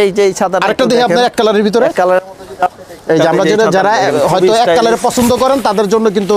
এই যে ছাতাটা আরেকটা দেখি আপনার এক কালারের ভিতরে। এক কালারের মধ্যে যদি আপনি এই যে আমরা যেটা যারা হয়তো এক কালারে পছন্দ করেন তাদের জন্য কিন্তু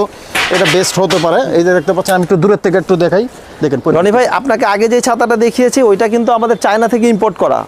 এটা বেস্ট হতে পারে। এই যে দেখতে পাচ্ছেন আমি একটু দূরের থেকে একটু দেখাই। দেখেন রনি ভাই আপনাকে আগে যে ছাতাটা দেখিয়েছি ওইটা কিন্তু আমাদের চায়না থেকে ইম্পোর্ট করা।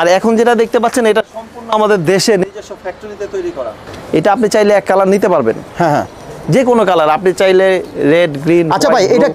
আর এখন যেটা দেখতে পাচ্ছেন এটা সম্পূর্ণ আমাদের দেশে নিজস্ব ফ্যাক্টরিতে তৈরি করা। এটা আপনি চাইলে এক কালার নিতে পারবেন। হ্যাঁ হ্যাঁ। যে কোনো কালার আপনি চাইলে রেড গ্রিন আচ্ছা ভাই এটা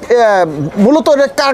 মূলত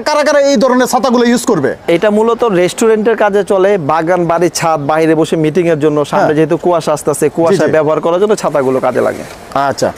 কারা কারা এই ধরনের ছাতাগুলো ইউজ করবে? এটা মূলত রেস্টুরেন্টের কাজে চলে বাগান বাড়ি ছাদ বাইরে বসে মিটিং এর জন্য সামনে হ্যাঁ। যেহেতু কুয়াশা আসতেছে কুয়াশা ব্যবহার করার জন্য ছাতাগুলো কাজে লাগে। আচ্ছা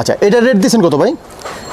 আচ্ছা এটা রেট দিয়েছেন কত ভাই?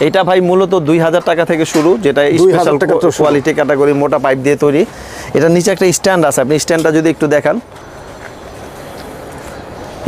এটা ভাই মূলত দুই হাজার টাকা থেকে শুরু যেটা 2000 স্পেশাল কোয়ালিটি ক্যাটাগরি মোটা পাইপ দিয়ে তৈরি। এটা নিচে একটা স্ট্যান্ড আছে আপনি স্ট্যান্ডটা যদি একটু দেখান।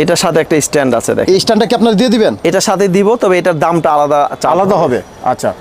এটার সাথে একটা স্ট্যান্ড আছে দেখ এই স্ট্যান্ডটা কি আপনারা দিয়ে দিবেন? এটার সাথে দিব তবে এটার দামটা আলাদা আলাদা হবে? আচ্ছা।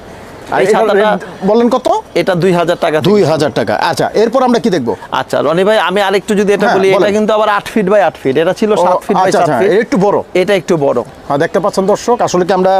বলেন কত? এটা দুই হাজার টাকা দুই হাজার টাকা। আচ্ছা এরপর আমরা কি দেখব? আচ্ছা রনি ভাই আমি আরেকটু যদি এটা হ্যাঁ, বলি এটা কিন্তু আবার আট ফিট বাই আট ফিট এটা ছিল সাত ফিট বাই সাত ফিট একটু বড়। এটা একটু বড়। হ্যাঁ দেখতে পাচ্ছেন দর্শক আসলে কি আমরা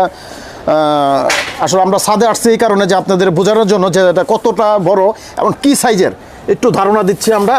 আসলে আমরা সাদে আসছি এই কারণে যে আপনাদের বোঝানোর জন্য যে এটা কতটা বড় এবং কি সাইজের একটু ধারণা দিচ্ছি আমরা।